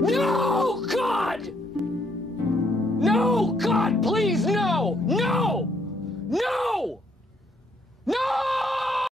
No, God! No, God, please!